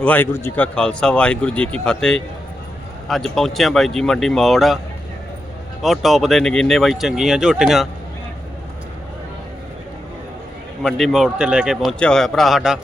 ਵਾਹਿਗੁਰੂ ਜੀ ਕਾ ਖਾਲਸਾ ਵਾਹਿਗੁਰੂ ਜੀ ਕੀ ਫਤਿਹ। ਅੱਜ ਪਹੁੰਚਿਆ ਬਾਈ ਜੀ ਮੰਡੀ ਮੌੜ। ਬਹੁਤ ਟੌਪ ਦੇ ਨਗੀਨੇ ਬਾਈ ਚੰਗੀਆਂ ਝੋਟੀਆਂ। ਮੰਡੀ ਮੌੜ ਤੇ ਲੈ ਕੇ ਪਹੁੰਚਿਆ ਹੋਇਆ ਭਰਾ ਸਾਡਾ।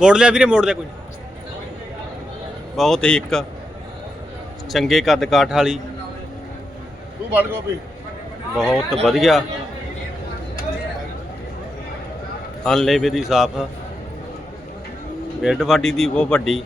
ਮੋੜ ਲਿਆ ਵੀਰੇ ਮੋੜ ਲਿਆ ਕੋਈ ਬਹੁਤ ਹੀ ਇੱਕ ਚੰਗੇ ਕੱਦ ਕਾਠ ਵਾਲੀ। ਤੂੰ ਬਣ ਗੋਪੀ। ਬਹੁਤ ਵਧੀਆ। ਹਨਲੇਵੇ ਦੀ ਸਾਫ਼। ਬੈੱਡ ਵਾਡੀ ਦੀ ਬਹੁਤ ਵੱਡੀ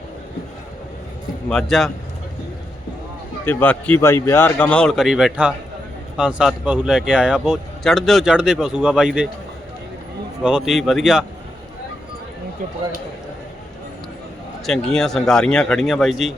ਮਾਝਾ ਤੇ ਬਾਕੀ ਬਾਈ ਵਿਆਹ ਵਰਗਾ ਮਾਹੌਲ ਕਰੀ ਬੈਠਾ। ਪੰਜ ਸੱਤ ਪਸ਼ੂ ਲੈ ਕੇ ਆਇਆ। ਬਹੁਤ ਚੜਦੇ ਚੜਦੇ ਪਸ਼ੂ ਆ ਬਾਈ ਦੇ। ਬਹੁਤ ਹੀ ਵਧੀਆ। ਚੰਗੀਆਂ ਸੰਗਾਰੀਆਂ ਖੜੀਆਂ ਬਾਈ ਜੀ।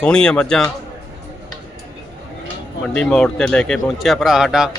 ਸੋਹਣੀਆਂ ਮੱਝਾਂ। ਮੰਡੀ ਮੋੜ ਤੇ ਲੈ ਕੇ ਪਹੁੰਚਿਆ ਭਰਾ ਸਾਡਾ।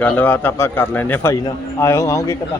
ਗੱਲਬਾਤ ਆਪਾਂ ਕਰ ਲੈਨੇ ਭਾਈ ਨਾਲ। ਆਇਓ ਆਉਂਗੇ ਕਦਾ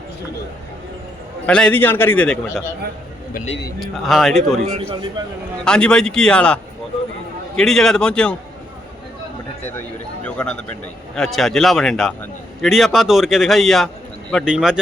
ਪਹਿਲਾਂ ਇਹਦੀ ਜਾਣਕਾਰੀ ਦੇ ਦੇ ਇੱਕ ਮਿੰਟ। ਬੱਲੀ ਦੀ। ਹਾਂ ਜਿਹੜੀ ਤੋਰੀ ਸੀ। ਹਾਂਜੀ ਬਾਈ ਜੀ ਕੀ ਹਾਲ ਆ? ਕਿਹੜੀ ਜਗ੍ਹਾ ਤੇ ਪਹੁੰਚੇ ਹੋ? ਬਠਿੰਡੇ ਤੋਂ ਵੀਰੇ ਜੋਗਾਨੰਦ ਦਾ ਪਿੰਡ ਹੈ ਜੀ। ਅੱਛਾ ਜ਼ਿਲ੍ਹਾ ਬਠਿੰਡਾ। ਹਾਂਜੀ। ਜਿਹੜੀ ਆਪਾਂ ਤੋਰ ਕੇ ਦਿਖਾਈ ਆ। ਵੱਡੀ ਮੱਝ।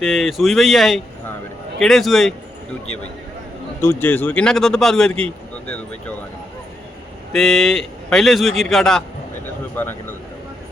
ਤੇ ਸੂਈ ਬਈ ਆ ਇਹ? ਹਾਂ ਵੀਰੇ। ਕਿਹੜੇ ਸੂਏ? ਦੂਜੇ ਬਈ। ਦੂਜੇ ਸੂਏ। ਕਿੰਨਾ ਕੁ ਦੁੱਧ ਪਾ ਦੂ ਐਤਕੀ ਦੁੱਧ ਦੇ ਦੋ ਬਈ 14 ਕਿਲੋ। ਤੇ ਪਹਿਲੇ ਸੂਏ ਕੀ ਰਿਕਾਰਡ ਆ? ਪਹਿਲੇ ਸੂਏ 12 ਕਿਲੋ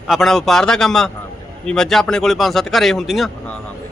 ਆਪਣਾ ਵਪਾਰ ਦਾ ਕੰਮ ਆ। ਹਾਂ। ਵੀਰੇ ਵੀ ਮੱਝਾਂ ਆਪਣੇ ਕੋਲੇ 5-7 ਘਰੇ ਹੁੰਦੀਆਂ। ਹਾਂ ਹਾਂ। ਵੀਰੇ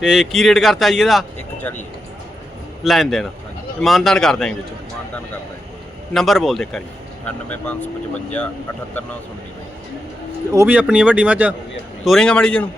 ਤੇ ਕੀ ਰੇਟ ਕਰਤਾ ਜੀ ਇਹਦਾ? 140 ਲੈਣ ਦੇਣ। ਹਾਂਜੀ। ਇਮਾਨਦਾਨ ਕਰ ਦਾਂਗੇ ਵਿੱਚੋਂ। ਮਾਨਦਾਨ ਕਰਦਾ ਹੈ ਨੰਬਰ ਬੋਲ ਦੇ ਕਰੀ 98555 78919 ਬਈ ਤੇ ਉਹ ਵੀ ਆਪਣੀ ਵੱਡੀ ਮੱਝ ਆ। ਉਹ ਵੀ ਆਪਣੀ। ਤੋਰੇਗਾ ਮਾੜੀ ਜੀ ਨੂੰ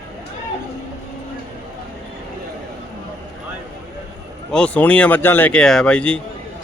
ਬਹੁਤ ਸੋਹਣੀਆਂ ਮੱਝਾਂ ਲੈ ਕੇ ਆਇਆ ਬਾਈ ਜੀ।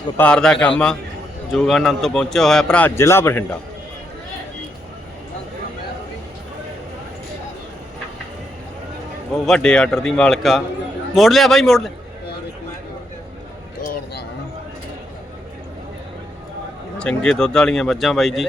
ਵਪਾਰ ਦਾ ਕੰਮ ਆ। ਜੋਗਾਨੰਦ ਤੋਂ ਪਹੁੰਚਿਆ ਹੋਇਆ ਭਰਾ ਜ਼ਿਲ੍ਹਾ ਬਠਿੰਡਾ। ਉਹ ਵੱਡੇ ਆਰਡਰ ਦੀ ਮਾਲਕ ਆ। ਮੋੜ ਲਿਆ ਬਾਈ, ਮੋੜ ਲਿਆ। ਚੰਗੇ ਦੁੱਧ ਵਾਲੀਆਂ ਮੱਝਾਂ ਬਾਈ ਜੀ।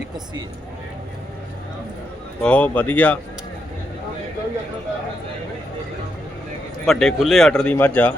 180 ਬਹੁਤ ਵਧੀਆ। ਵੱਡੇ ਖੁੱਲੇ ਆਰਡਰ ਦੀ ਮੱਝ ਆ।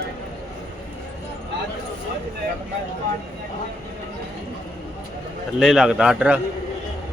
ਥੱਲੇ ਲੱਗਦਾ ਆਰਡਰ।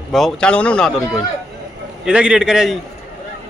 ਬਹੁਤ ਚੱਲ ਉਹਨਾਂ ਨੂੰ ਨਾ ਤੋਰੀ ਕੋਈ। ਇਹਦਾ ਕੀ ਰੇਟ ਕਰਿਆ ਜੀ?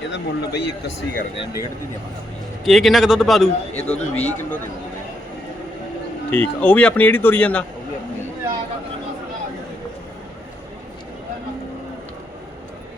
ਇਹਦਾ ਮੁੱਲ ਬਈ 180 ਕਰਦੇ ਆ ਡੇਢ ਦੀ ਦੇਵਾਂਗਾ ਬਈ। ਇਹ ਕਿੰਨਾ ਕੁ ਦੁੱਧ ਪਾ ਦੂ? ਇਹ ਦੁੱਧ 20 ਕਿਲੋ ਦੇ ਬਈ। ਠੀਕ ਆ। ਉਹ ਵੀ ਆਪਣੀ ਜਿਹੜੀ ਤੋਰੀ ਜਾਂਦਾ? ਉਹ ਵੀ ਆਪਣੀ।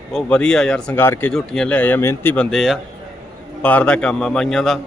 ਬਹੁਤ ਵਧੀਆ ਯਾਰ ਸ਼ਿੰਗਾਰ ਕੇ ਝੋਟੀਆਂ ਲੈ ਆ ਮਿਹਨਤੀ ਬੰਦੇ ਆ। ਪਾਰ ਦਾ ਕੰਮ ਆ ਮਾਈਆਂ ਦਾ।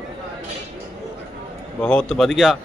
ਬਹੁਤ ਵਧੀਆ।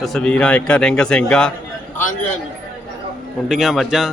ਤਸਵੀਰਾਂ ਇੱਕ ਰਿੰਗ ਸਿੰਘਾ ਹਾਂਜੀ ਹਾਂਜੀ। ਕੁੰਡੀਆਂ ਮੱਝਾਂ।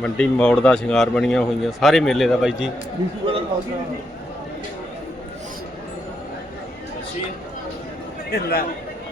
ਮੰਡੀ ਮੌੜ ਦਾ ਸ਼ਿੰਗਾਰ ਬਣੀਆਂ ਹੋਈਆਂ ਸਾਰੇ ਮੇਲੇ ਦਾ ਬਾਈ ਜੀ।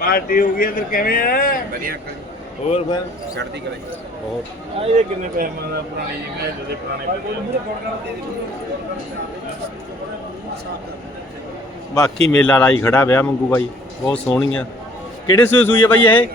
ਪਾਰਟੀ ਹੋ ਗਈ ਫਿਰ ਕਿਵੇਂ ਆ? ਵਧੀਆ ਅੰਕਲ ਹੋਰ ਫਿਰ? ਕਲਾ ਜੀ। ਬਹੁਤ। ਆ ਇਹ ਕਿੰਨੇ ਪੈਸੇ ਮੰਗਦਾ ਪੁਰਾਣੀ ਜੀ ਮੈਂ ਦੇ ਪੁਰਾਣੇ ਬਾਕੀ ਮੇਲਾ ਲਾਈ ਖੜਾ ਵਿਆਹ ਮੰਗੂ ਬਾਈ ਬਹੁਤ ਸੋਹਣੀਆਂ। ਕਿਹੜੇ ਸੂਏ ਸੂਈ ਆ ਬਾਈ ਇਹ?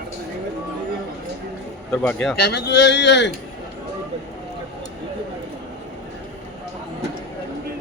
ਦਰਵਾ ਗਿਆ। ਕਿਵੇਂ ਤੂੰ ਇਹ?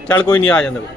ਚੱਲ ਕੋਈ ਨਹੀਂ ਆ ਜਾਂਦਾ ਕੋਈ।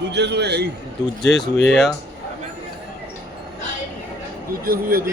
ਦੂਜੇ ਸੂਏ ਆਈ ਦੂਜੇ ਸੂਏ ਆ। ਦੂਜੇ ਸੂਏ ਦੂਜੇ।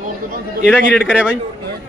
ਬੰਦ ਇਹਦਾ ਕੀ ਰੇਟ ਕਰਿਆ ਬਾਈ?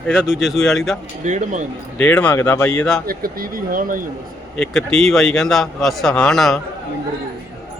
ਇਹਦਾ ਦੂਜੇ ਸੂਏ ਵਾਲੀ ਦਾ? ਡੇਢ ਮੰਗਦੇ। ਡੇਢ ਮੰਗਦਾ ਬਾਈ ਇਹਦਾ। ਇੱਕ 30 ਦੀ ਹਾਂ ਨਹੀਂ ਬਸ ਇੱਕ 30 ਬਾਈ ਕਹਿੰਦਾ ਬਸ ਹਾਂ ਨਾ। ਨੰਬਰ ਦੇ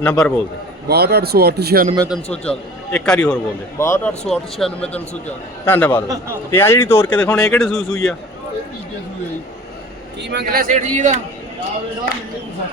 ਨੰਬਰ ਬੋਲ ਦੇ। 62808 ਇੱਕ ਵਾਰੀ ਹੋਰ ਬੋਲ ਦੇ। 62808 ਧੰਨਵਾਦ ਤੇ ਆ ਜਿਹੜੀ ਤੋਰ ਕੇ ਦਿਖਾਉਣੇ ਇਹ ਕਿਹੜੇ ਸੂਈ ਸੂਈ ਆ? ਇਹ ਤੀਜੇ ਸੂਏ ਆਈ ਕੀ ਮੰਗ ਲਿਆ ਸੇਠ ਜੀ ਦਾ ਆ ਵੇਖਾ ਮਿਲਦੇ ਨੂੰ ਸੱਤ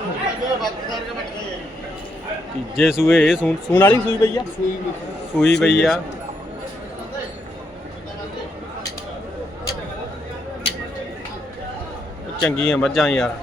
ਬਾਕੀ ਕਰਕੇ ਬੈਠੇ ਤੀਜੇ ਸੂਏ ਇਹ ਸੂਣ ਸੂਣ ਵਾਲੀ ਸੂਈ ਪਈ ਆ? ਸੂਈ ਵਿੱਚ ਸੂਈ ਪਈ ਆ। ਚੰਗੀਆਂ ਮੱਝਾਂ ਯਾਰ।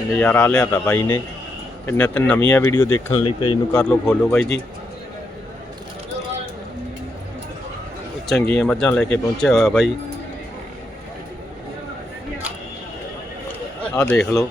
ਨਜ਼ਾਰਾ ਲਿਆਤਾ ਬਾਈ ਨੇ। ਤੇ ਨਿਤ ਨਵੀਆਂ ਵੀਡੀਓ ਦੇਖਣ ਲਈ ਪੇਜ ਨੂੰ ਕਰ ਲਓ ਫੋਲੋ ਬਾਈ ਜੀ। ਚੰਗੀਆਂ ਮੱਝਾਂ ਲੈ ਕੇ ਪਹੁੰਚਿਆ ਹੋਇਆ ਬਾਈ। ਆ ਦੇਖ ਲਓ।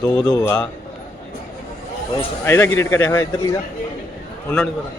ਦੋ ਦੋ ਆ। ਉਸ ਇਹਦਾ ਕੀ ਰੇਟ ਕਰਿਆ ਹੋਇਆ ਇੱਧਰਲੀ ਦਾ? ਉਹਨਾਂ ਨੂੰ ਪਤਾ।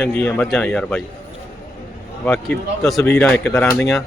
ਚੰਗੀਆਂ ਮੱਝਾਂ ਯਾਰ ਬਾਈ। ਬਾਕੀ ਤਸਵੀਰਾਂ ਇੱਕ ਤਰ੍ਹਾਂ ਦੀਆਂ।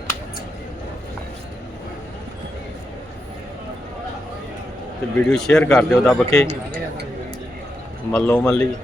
ਤੇ ਵੀਡੀਓ ਸ਼ੇਅਰ ਕਰ ਦਿਓ ਦੱਬ ਕੇ। ਮੱਲੋ ਮੱਲੀ।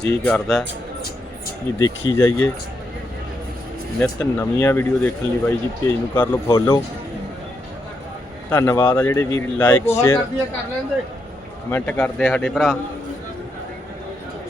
ਜੀ ਕਰਦਾ। ਵੀ ਦੇਖੀ ਜਾਈਏ। ਨਿਤ ਨਵੀਆਂ ਵੀਡੀਓ ਦੇਖਣ ਲਈ ਬਾਈ ਜੀ ਪੇਜ ਨੂੰ ਕਰ ਲਓ ਫੋਲੋ। ਧੰਨਵਾਦ ਆ ਜਿਹੜੇ ਵੀਰ ਲਾਈਕ ਸ਼ੇਅਰ ਕਮੈਂਟ ਕਰਦੇ ਸਾਡੇ ਭਰਾ।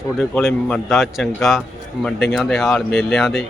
ਤੁਹਾਡੇ ਕੋਲੇ ਮੰਦਾ, ਚੰਗਾ, ਮੰਡੀਆਂ ਦੇ ਹਾਲ, ਮੇਲਿਆਂ ਦੇ,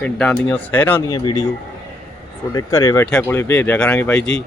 ਪਿੰਡਾਂ ਦੀਆਂ, ਸ਼ਹਿਰਾਂ ਦੀਆਂ ਵੀਡੀਓ ਤੁਹਾਡੇ ਘਰੇ ਬੈਠਿਆ ਕੋਲੇ ਭੇਜ ਦਿਆ ਕਰਾਂਗੇ ਬਾਈ ਜੀ।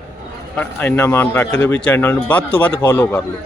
ਪਰ ਇੰਨਾ ਮਾਨ ਰੱਖ ਦਿਓ ਵੀ ਚੈਨਲ ਨੂੰ ਵੱਧ ਤੋਂ ਵੱਧ ਫੋਲੋ ਕਰ ਲਓ।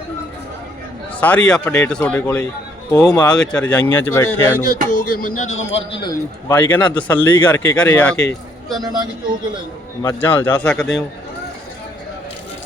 ਸਾਰੀ ਅਪਡੇਟ ਤੁਹਾਡੇ ਕੋਲੇ, ਉਹ ਮਾਗ ਚਰਜਾਈਆਂ 'ਚ ਬੈਠਿਆਂ ਨੂੰ। ਚੋਗੇ ਮੰਨਿਆ ਜਦੋਂ ਮਰਜ਼ੀ ਲੈ ਜਾਓ ਬਾਈ ਕਹਿੰਦਾ ਤਸੱਲੀ ਕਰਕੇ ਘਰੇ ਆ ਕੇ ਤਨਣਾ ਕੀ ਚੋਗੇ ਲੈ ਜਾਓ ਮੱਝਾਂ ਹਲ ਜਾ ਸਕਦੇ ਹੋ।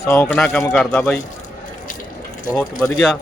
ਸ਼ੌਂਕ ਨਾਲ ਕੰਮ ਕਰਦਾ ਬਾਈ। ਬਹੁਤ ਵਧੀਆ।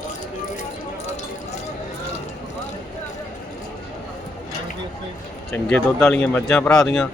ਚੰਗੇ ਦੁੱਧ ਵਾਲੀਆਂ ਮੱਝਾਂ ਭਰਾ ਦੀਆਂ।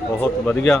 ਬਹੁਤ ਵਧੀਆ।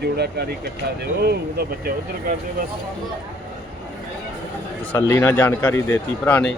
ਜੋੜਾ ਕਾਰੀ ਇਕੱਠਾ ਦਿਓ ਉਹਦਾ ਬੱਚਾ ਉਧਰ ਕਰ ਦਿਓ ਬਸ। ਤਸੱਲੀ ਨਾਲ ਜਾਣਕਾਰੀ ਦੇਤੀ ਭਰਾ ਨੇ।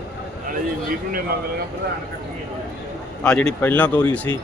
ਆ ਜਿਹੜੀ ਪਹਿਲਾਂ ਤੋਰੀ ਸੀ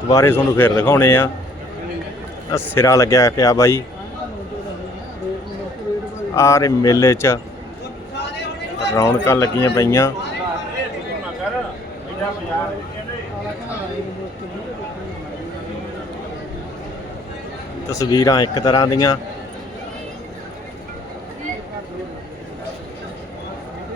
ਦੁਬਾਰੇ ਤੁਹਾਨੂੰ ਫੇਰ ਦਿਖਾਉਣੇ ਆ। ਆ ਸਿਰਾ ਲੱਗਿਆ ਪਿਆ ਬਾਈ। ਆਰੇ ਮੇਲੇ 'ਚ ਰੌਣਕਾਂ ਲੱਗੀਆਂ ਪਈਆਂ। ਤਸਵੀਰਾਂ ਇੱਕ ਤਰ੍ਹਾਂ ਦੀਆਂ।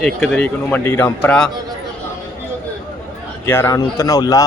ਇੱਕ ਤਰੀਕ ਨੂੰ ਮੰਡੀ ਰਾਮਪਰਾ 11 ਨੂੰ ਧਨੌਲਾ।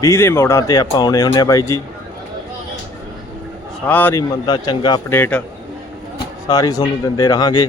20 ਦੇ ਮੋੜਾਂ ਤੇ ਆਪਾਂ ਆਉਣੇ ਹੁੰਨੇ ਆ ਬਾਈ ਜੀ। ਸਾਰੀ ਮੰਦਾ ਚੰਗਾ ਅਪਡੇਟ ਸਾਰੀ ਤੁਹਾਨੂੰ ਦਿੰਦੇ ਰਹਾਂਗੇ।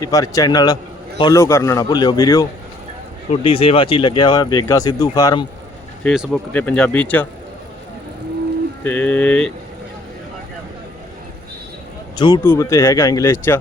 ਤੇ ਪਰ ਚੈਨਲ ਫੋਲੋ ਕਰਨਾ ਨਾ ਭੁੱਲਿਓ ਵੀਰਿਓ ਤੁਹਾਡੀ ਸੇਵਾ 'ਚ ਹੀ ਲੱਗਿਆ ਹੋਇਆ ਬੇਗਾ ਸਿੱਧੂ ਫਾਰਮ ਫੇਸਬੁੱਕ ਤੇ ਪੰਜਾਬੀ 'ਚ। ਤੇ YouTube ਤੇ ਹੈਗਾ ਇੰਗਲਿਸ਼ 'ਚ।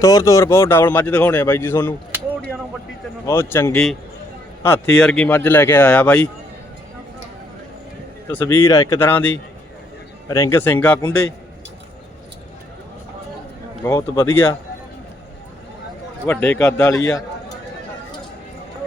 ਤੋਰ ਤੋਰ ਬਹੁਤ ਡਬਲ ਮੱਝ ਦਿਖਾਉਣੇ ਆ ਬਾਈ ਜੀ ਤੁਹਾਨੂੰ। ਬਹੁਤ ਚੰਗੀ। ਹਾਥੀ ਵਰਗੀ ਮੱਝ ਲੈ ਕੇ ਆਇਆ ਬਾਈ। ਤਸਵੀਰ ਆ ਇੱਕ ਤਰ੍ਹਾਂ ਦੀ। ਰਿੰਗ ਸਿੰਘਾ ਕੁੰਡੇ। ਬਹੁਤ ਵਧੀਆ। ਵੱਡੇ ਕੱਦ ਵਾਲੀ ਆ।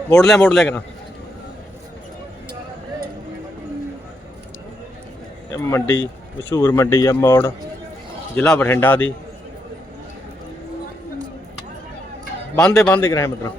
ਮੋੜ ਲਿਆ ਮੋੜ ਲਿਆ ਕਰਾਂ। ਇਹ ਮੰਡੀ, ਮਸ਼ਹੂਰ ਮੰਡੀ ਆ ਮੋੜ, ਜ਼ਿਲ੍ਹਾ ਬਠਿੰਡਾ ਦੀ। ਬੰਦੇ ਬੰਦੇ ਕਰਾਂ ਮਤਲਬ।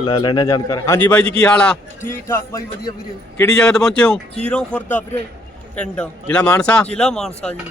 ਲੈ ਲੈਣਾ ਜਾਣਕਾਰੀ। ਹਾਂਜੀ ਬਾਈ ਜੀ ਕੀ ਹਾਲ ਆ? ਠੀਕ ਠਾਕ ਬਾਈ ਵਧੀਆ ਵੀਰੇ। ਕਿਹੜੀ ਜਗ੍ਹਾ ਤੇ ਪਹੁੰਚੇ ਹੋ? ਚੀਰੋਂ ਖੁਰਦਾ ਵੀਰੇ ਪਿੰਡ। ਜ਼ਿਲ੍ਹਾ ਮਾਨਸਾ? ਜ਼ਿਲ੍ਹਾ ਮਾਨਸਾ ਜੀ।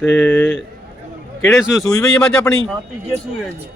ਤੇ ਕਿਹੜੇ ਸੂ ਸੂਈ ਬਈ ਇਹ ਮੱਝ ਆਪਣੀ? ਹਾਂ ਤੀਜੇ ਸੂਏ ਆ ਜੀ।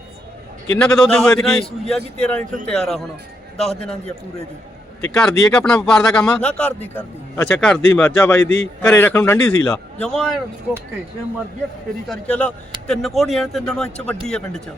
ਕਿੰਨਾ ਕੁ ਦੁੱਧ ਦਸ ਹੋਇਆ ਦਿਨਾਂ ਦੀ ਕੀ ਸੂਈ ਆ ਕਿ 13 ਲੀਟਰ ਤਿਆਰ ਆ ਹੁਣ। 10 ਦਿਨਾਂ ਦੀ ਆ ਪੂਰੇ ਦੀ। ਤੇ ਘਰ ਦੀ ਹੈ ਕਿ ਆਪਣਾ ਵਪਾਰ ਦਾ ਕੰਮ ਆ? ਨਾ ਕਰਦੀ ਕਰਦੀ ਅੱਛਾ ਘਰ ਦੀ ਮੱਝ ਆ ਬਾਈ ਦੀ। ਘਰੇ ਰੱਖਣ ਨੂੰ ਠੰਡੀ ਸੀ ਲਾ ਜਮਾ ਓਕੇ ਜੇ ਮਰਦੀ ਆ ਫੇਰੀ ਕਰ ਚੱਲ। ਤਿੰਨ ਕੋੜੀਆਂ ਤਿੰਨਾਂ ਨੂੰ ਇੰਚ ਵੱਡੀ ਆ ਪਿੰਡ ਚ।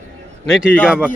ਨਹੀਂ ਠੀਕ ਆ ਬਾਕੀ।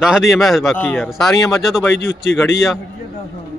ਦੱਸਦੀ ਮੈਂ ਬਾਕੀ। ਯਾਰ। ਸਾਰੀਆਂ ਮੱਝਾਂ ਤੋਂ ਬਾਈ ਜੀ ਉੱਚੀ ਖੜੀ ਆ।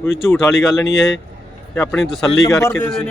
ਕੋਈ ਝੂਠ ਵਾਲੀ ਗੱਲ ਨਹੀਂ ਇਹ। ਤੇ ਆਪਣੀ ਤਸੱਲੀ ਕਰਕੇ ਤੁਸੀਂ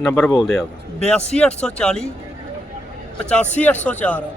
ਨੰਬਰ ਬੋਲਦੇ ਆ। 82840 85804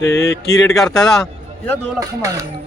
ਤੇ ਕੀ ਰੇਟ ਕਰਤਾ ਇਹਦਾ? ਇਹਦਾ 2 ਲੱਖ ਮੰਗਦੇ ਆ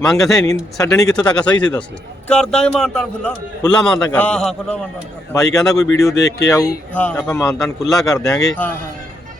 ਮੰਗਦੇ ਨਹੀਂ। ਛੱਡਣੀ ਕਿੱਥੋਂ ਤੱਕ ਸਹੀ ਸੇ ਦੱਸ ਦੇ। ਕਰ ਦਾਂਗੇ ਮਾਨਤਾਨ ਖੁੱਲਾ ਖੁੱਲਾ ਮਾਨਤਾਨ ਕਰ ਹਾਂ ਹਾਂ ਖੁੱਲਾ ਮਾਨਤਾਨ ਕਰ ਦਾਂਗੇ ਬਾਈ ਕਹਿੰਦਾ ਕੋਈ ਵੀਡੀਓ ਦੇਖ ਕੇ ਆਊ ਆਪਾਂ ਮਾਨਤਾਨ ਖੁੱਲਾ ਕਰ ਦਿਆਂਗੇ। ਹਾਂ ਹਾਂ।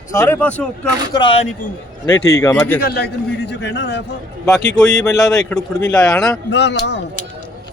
ਸਾਰੇ ਪਾਸੇ ਓਕਾ ਕੋਈ ਕਰਾਇਆ ਨਹੀਂ ਤੂੰ। ਨਹੀਂ ਠੀਕ ਆ ਮੱਝ ਇਹ ਗੱਲ ਇੱਕ ਦਿਨ ਵੀਡੀਓ ਚ ਕਹਿਣਾ ਰੈਫ ਬਾਕੀ ਕੋਈ ਮੈਨੂੰ ਲੱਗਦਾ ਇਖੜ ਉਖੜ ਵੀ ਲਾਇਆ ਹਨਾ? ਨਾ ਨਾ।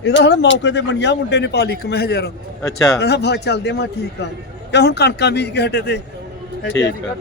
ਇਹਦਾ ਹਣ ਮੌਕੇ ਤੇ ਬਣਿਆ ਮੁੰਡੇ ਨੇ ਪਾ ਲਈ ਇੱਕ ਮੈਂ ਹਜ਼ਾਰ ਅੱਛਾ ਕਹਿੰਦਾ ਬਾ ਚੱਲਦੇ ਮੈਂ ਠੀਕ ਆ। ਕਿ ਹੁਣ ਕਣਕਾਂ ਬੀਜ ਕੇ ਹਟੇ ਤੇ। ਠੀਕ ਆ।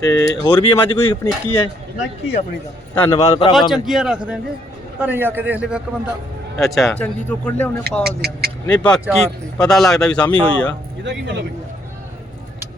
ਤੇ ਹੋਰ ਵੀ ਇਹ ਮੱਝ ਕੋਈ ਆਪਣੀ ਕੀ ਹੈ ਨਾ ਕੀ ਆਪਣੀ ਦਾ ਧੰਨਵਾਦ ਆਪਾਂ ਭਰਾਵਾ ਚੰਗੀਆਂ ਰੱਖ ਦਿਆਂਗੇ। ਘਰੇ ਜਾ ਕੇ ਦੇਖ ਲੈ ਇੱਕ ਬੰਦਾ। ਅੱਛਾ। ਚੰਗੀ ਤੋਂ ਕੱਢ ਲਿਆਉਣੇ ਪਾਲ ਦਿਆਂਗੇ। ਨਹੀਂ ਬਾਕੀ ਚਾਰ ਤੇ। ਪਤਾ ਲੱਗਦਾ ਵੀ ਸਾਮੀ ਹੋਈ ਆ। ਇਹਦਾ ਕੀ ਮਤਲਬ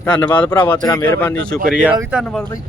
ਧੰਨਵਾਦ ਭਰਾਵਾ ਤੇਰਾ ਮਿਹਰਬਾਨੀ ਸ਼ੁਕਰੀਆ। ਵੀ ਧੰਨਵਾਦ ਬਾਈ।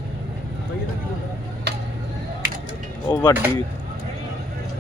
ਉਹ ਵੱਡੀ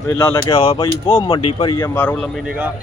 ਮੇਲਾ ਲੱਗਿਆ ਹੋਇਆ ਭਾਈ ਬਹੁਤ ਮੰਡੀ ਭਰੀ ਆ ਮਾਰੋ ਲੰਮੀ ਨਿਗਾ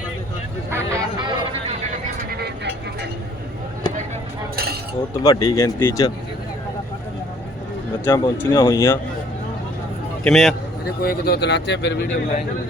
ਬਹੁਤ ਵੱਡੀ ਗਿਣਤੀ 'ਚ ਬੱਚਾਂ ਪਹੁੰਚੀਆਂ ਹੋਈਆਂ। ਕਿਵੇਂ ਆ? ਇਹਦੇ ਕੋਈ ਇੱਕ ਦੋ ਤਲਾਤੇ ਫਿਰ ਵੀਡੀਓ ਬਣਾਏਗੇ।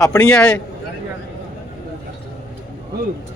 ਆਪਣੀਆਂ ਇਹ?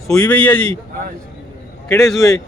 ਸੂਈ ਪਈ ਹੈ ਜੀ। ਕਿਹੜੇ ਸੂਏ?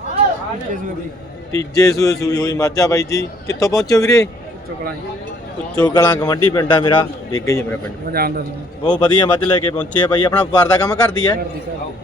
ਤੀਜੇ ਸੂਏ ਸੂਈ ਹੋਈ ਮਾਝਾ ਬਾਈ ਜੀ। ਕਿੱਥੋਂ ਪਹੁੰਚੇ ਹੋ ਵੀਰੇ? ਉੱਚੋ ਕਲਾਂ ਗਵੰਡੀ ਪਿੰਡ ਆ ਮੇਰਾ। ਬੇਗੇ ਜੀ ਮੇਰਾ ਪਿੰਡ। ਬਹੁਤ ਵਧੀਆ ਮੱਝ ਲੈ ਕੇ ਪਹੁੰਚੇ ਆ ਬਾਈ। ਆਪਣਾ ਵਪਾਰ ਦਾ ਕੰਮ ਕਰਦੀ ਹੈ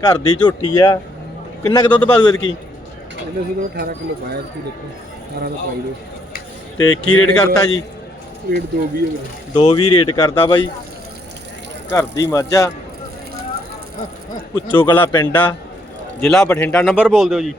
ਘਰ ਦੀ ਝੋਟੀ ਆ। ਕਿੰਨਾ ਕੁ ਦੁੱਧ ਪਾਦੂ ਇਹਦੀ ਇਹਨੇ ਸਿੱਧਾ 18 ਕਿਲੋ ਪਾਇਆ ਤੁਸੀਂ ਦੇਖੋ। 18 ਦਾ ਪਾਈ ਦੋ ਤੇ ਕੀ ਰੇਟ ਕਰਤਾ ਜੀ? ਰੇਟ ਦੋ ਵੀ ਹੈ ਦੋ ਵੀ ਰੇਟ ਕਰਦਾ ਬਾਈ। ਘਰ ਦੀ ਮੱਝ ਆ। ਉੱਚੋ ਕਲਾ ਪਿੰਡ ਆ। ਜ਼ਿਲ੍ਹਾ ਬਠਿੰਡਾ ਨੰਬਰ ਬੋਲ ਦਿਓ ਜੀ।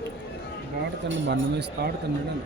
6392 67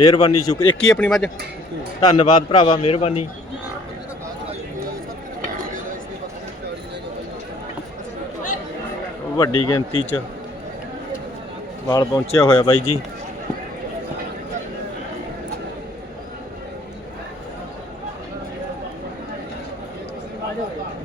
ਮਿਹਰਬਾਨੀ ਸ਼ੁਕਰ ਇੱਕ ਹੀ ਆਪਣੀ ਮੱਝ? ਧੰਨਵਾਦ ਭਰਾਵਾ ਮਿਹਰਬਾਨੀ। ਵੱਡੀ ਗਿਣਤੀ ਚ ਵਾਲ ਪਹੁੰਚਿਆ ਹੋਇਆ ਬਾਈ ਜੀ।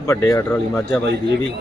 ਵੱਡੇ ਆਰਡਰ ਵਾਲੀ ਮੱਝ ਆ ਬਾਈ ਦੀ ਇਹ ਵੀ।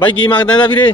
ਬਾਈ ਕੀ ਮੰਗਦਾ ਇਹਦਾ ਵੀਰੇ?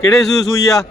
ਕਿਹੜੇ ਸੂਏ ਸੂਈ ਆ?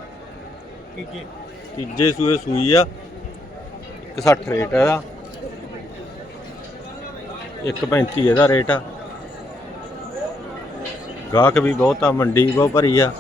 ਤੀਜੇ। ਸੂਏ ਸੂਈ ਆ। 160 ਰੇਟ ਆ ਇਹਦਾ। 135 ਇਹਦਾ ਰੇਟ ਆ। ਗਾਹਕ ਵੀ ਬਹੁਤ ਆ ਮੰਡੀ ਬਹੁਤ ਭਰੀ ਆ।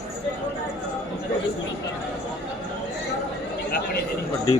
ਵੱਡੀ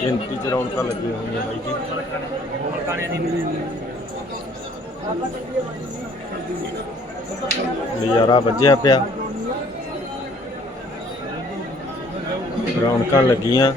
ਗਿਣਤੀ ਚ ਰੌਣਕਾਂ ਲੱਗੀਆਂ ਹੋਈਆਂ ਬਾਈ ਜੀ। ਨਜ਼ਾਰਾ ਵੱਜਿਆ ਪਿਆ। ਰੌਣਕਾਂ ਲੱਗੀਆਂ।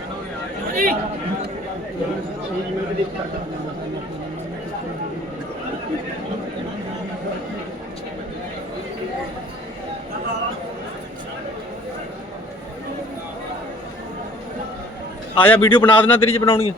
ਆਇਆ ਵੀਡੀਓ ਬਣਾ ਦੇਣਾ ਤੇਰੀ ਚ ਬਣਾਉਣੀ ਆ।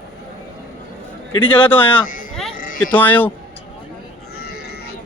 ਕਿਹੜੀ ਜਗ੍ਹਾ ਤੋਂ ਆਇਆ? ਕਿੱਥੋਂ ਆਏ ਹੋ?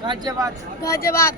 गाजियाबाद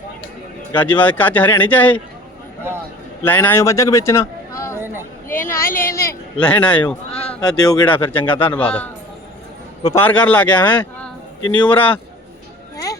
ਗਾਜੀਵਾਦ ਕੱਚ ਹਰਿਆਣੇ ਚ ਆਏ ਲੈਣ ਆਏ ਹੋ ਮੱਝਾਂ ਕਿ ਵੇਚਣਾ लेना है लेने ਲੈਣ ਆਏ ਹੋ हाँ ਆ ਦਿਓ ਕਿਹੜਾ ਫਿਰ ਚੰਗਾ ਧੰਨਵਾਦ ਵਪਾਰ ਕਰਨ ਲੱਗ ਗਿਆ ਹੈ हाँ ਕਿੰਨੀ ਉਮਰ ਆ हैं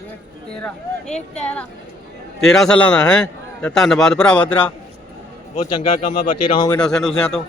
एक तेरह 13 ਸਾਲਾਂ ਦਾ ਹੈ ਤੇ ਧੰਨਵਾਦ ਭਰਾਵਾ ਤੇਰਾ ਬਹੁਤ ਚੰਗਾ ਕੰਮ ਆ ਬਚੇ ਰਹੋਗੇ ਨਸ਼ਿਆਂ ਨੁਸਿਆਂ ਤੋਂ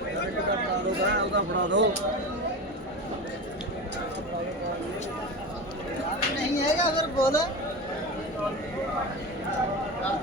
ਨਹੀਂ ਹੈਗਾ ਫਿਰ ਬੋਲ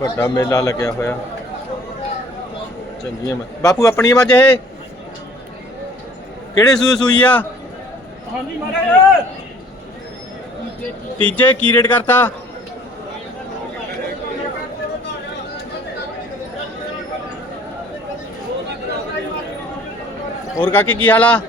ਵੱਡਾ ਮੇਲਾ ਲੱਗਿਆ ਹੋਇਆ। ਚੰਗੀਆਂ ਮੈਂ ਬਾਪੂ ਆਪਣੀ ਆਵਾਜ਼ ਇਹ। ਕਿਹੜੇ ਸੂਏ ਸੂਈ ਆ? ਤੀਜੇ ਕੀ ਰੇਟ ਕਰਤਾ? ਹੋਰ ਕਾਕੀ ਕੀ ਹਾਲ ਆ?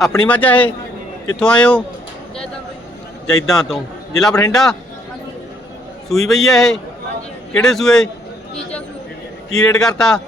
ਆਪਣੀ ਮੱਝ ਆ ਇਹ। ਕਿੱਥੋਂ ਆਏ ਹੋ? ਜੈਦਾਂ ਤੋਂ। ਜ਼ਿਲ੍ਹਾ ਬਠਿੰਡਾ? ਸੂਈ ਪਈ ਹੈ ਇਹ? ਕਿਹੜੇ ਸੂਏ? ਕੀ ਰੇਟ ਕਰਤਾ?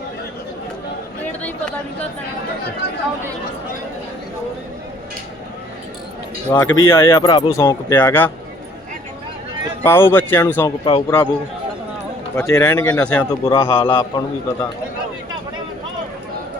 ਰੇਟ ਦਾ ਹੀ ਪਤਾ ਨਹੀਂ ਕਰਦਾ ਵਾਕ ਵੀ ਆਏ ਆ ਭਰਾਵੋ ਸੌਂਕ ਪਿਆਗਾ ਪਾਓ ਬੱਚਿਆਂ ਨੂੰ ਸੌਂਕ ਪਾਓ ਭਰਾਵੋ। ਬੱਚੇ ਰਹਿਣਗੇ ਨਸ਼ਿਆਂ ਤੋਂ ਬੁਰਾ ਹਾਲ ਆ ਆਪਾਂ ਨੂੰ ਵੀ ਪਤਾ।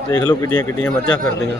ਦੇਖ ਲਓ ਕਿੱਡੀਆਂ ਕਿੱਡੀਆਂ ਮੱਝਾਂ ਕਰਦੀਆਂ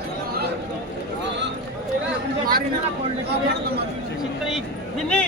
ਜਿੰਨੇ।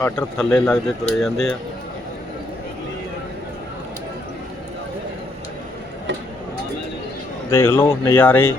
ਆਰਡਰ ਥੱਲੇ ਲੱਗਦੇ ਤੁਰੇ ਜਾਂਦੇ ਆ। ਦੇਖ ਲਓ ਨਜ਼ਾਰੇ।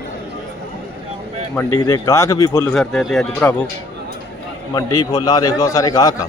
ਮੰਡੀ ਦੇ ਗਾਹਕ ਵੀ ਫੁੱਲ ਫਿਰਦੇ ਤੇ ਅੱਜ ਭਰਾਵੋ, ਮੰਡੀ ਫੁੱਲ ਆ, ਦੇਖ ਲਓ ਸਾਰੇ ਗਾਹਕ ਆ।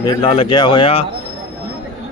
ਮੇਲਾ ਲੱਗਿਆ ਹੋਇਆ।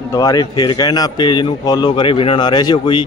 ਦੁਬਾਰੇ ਫੇਰ ਕਹਿਣਾ ਪੇਜ ਨੂੰ ਫੋਲੋ ਕਰੇ ਬਿਨਾਂ ਨਾ ਰਹੇ ਸੀ ਕੋਈ।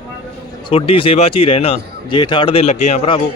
ਤੁਹਾਡੀ ਸੇਵਾ 'ਚ ਹੀ ਰਹਿਣਾ। ਜੇਠ ਹਾੜ ਦੇ ਲੱਗੇ ਆ ਭਰਾਵੋ।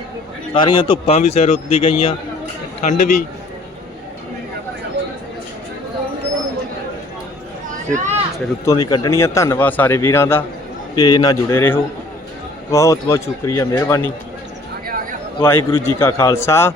ਸਾਰੀਆਂ ਧੁੱਪਾਂ ਵੀ ਸਿਰ ਉੱਤਦੀ ਗਈਆਂ। ਠੰਡ ਵੀ। ਸਿਰ- ਸਿਰ ਉੱਤੋਂ ਦੀ ਕੱਢਣੀ ਆ। ਧੰਨਵਾਦ ਸਾਰੇ ਵੀਰਾਂ ਦਾ ਪੇਜ ਨਾਲ ਜੁੜੇ ਰਹੋ। ਬਹੁਤ ਬਹੁਤ ਸ਼ੁਕਰੀਆ, ਮਿਹਰਬਾਨੀ। ਵਾਹਿਗੁਰੂ ਜੀ ਕਾ ਖਾਲਸਾ,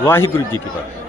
ਵਾਹਿਗੁਰੂ ਜੀ ਕੀ ਫਤਿਹ।